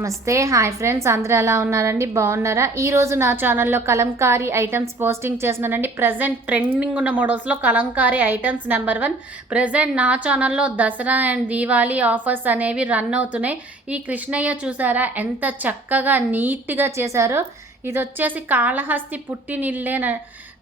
నమస్తే. Hi friends. అందరూ ఎలా ఉన్నారండి? బాగున్నారా? ఈరోజు నా ఛానల్లో కలంకారీ ఐటమ్స్ పోస్టింగ్ చేస్తున్నానండి. ప్రజెంట్ ట్రెండింగ్ ఉన్న మోడల్స్లో Kalamkari items number one. Present నా ఛానల్లో దసరా అండ్ దీవాళీ ఆఫర్స్ అనేవి రన్ అవుతున్నాయి. ఈ కృష్ణయ్య చూసారా? ఎంత చక్కగా నీట్గా చేశారో. ఇది వచ్చేసి కాళహస్తి పుట్టినిల్లేన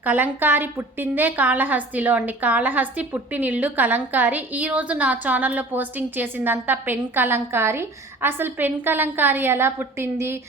కలంకారి పుట్టిందే కాళహస్తిలో అండి. కాళహస్తి పుట్టినిల్లు కలంకారి. ఈరోజు నా ఛానల్లో పోస్టింగ్ చేసిందంతా పెన్ కలంకారి. అసలు పెన్ కలంకారి ఎలా పుట్టింది?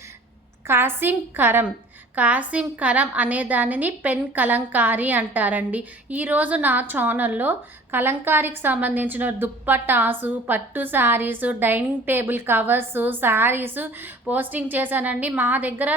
కాసిం కరం. కాసిం కరం అనే దానిని పెన్ కలంకారీ అంటారండి. ఈరోజు నా ఛానల్లో కలంకారీకి సంబంధించిన దుప్పటాసు పట్టు saris dining table covers saris posting చేశానండి. మా దగ్గర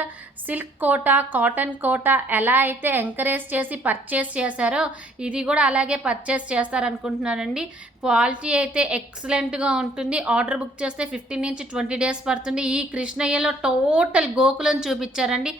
సిల్క్ కోట కాటన్ కోట ఎలా అయితే ఎంకరేజ్ చేసి పర్చేస్ చేశారో ఇది కూడా అలాగే పర్చేస్ చేస్తారనుకుంటున్నానండి. క్వాలిటీ అయితే ఎక్సలెంట్గా ఉంటుంది. ఆర్డర్ బుక్ చేస్తే ఫిఫ్టీన్ నుంచి ట్వంటీ డేస్ పడుతుంది. ఈ కృష్ణయ్యలో టోటల్ గోకులను చూపించారండి.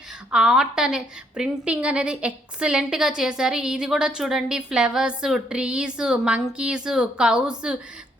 ఆర్ట్ అనే ప్రింటింగ్ అనేది ఎక్సలెంట్గా చేశారు. ఇది కూడా చూడండి flowers trees monkeys cows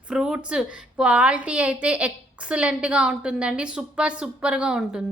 fruits quality అయితే ఎక్సలెంట్గా ఉంటుందండి. సూపర్ సూపర్గా ఉంటుంది.